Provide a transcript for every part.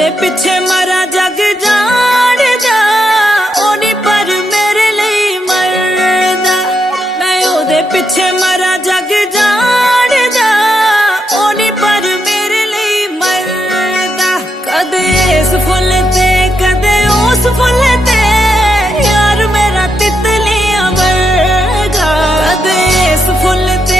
पिछे मरा जा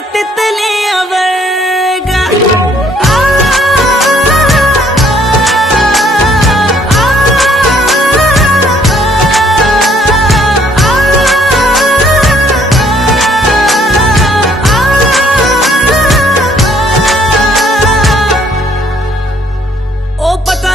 तितली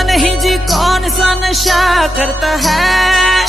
नहीं जी कौन सा नशा करता है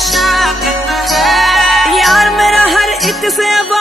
करता है। यार मेरा हर एक से अब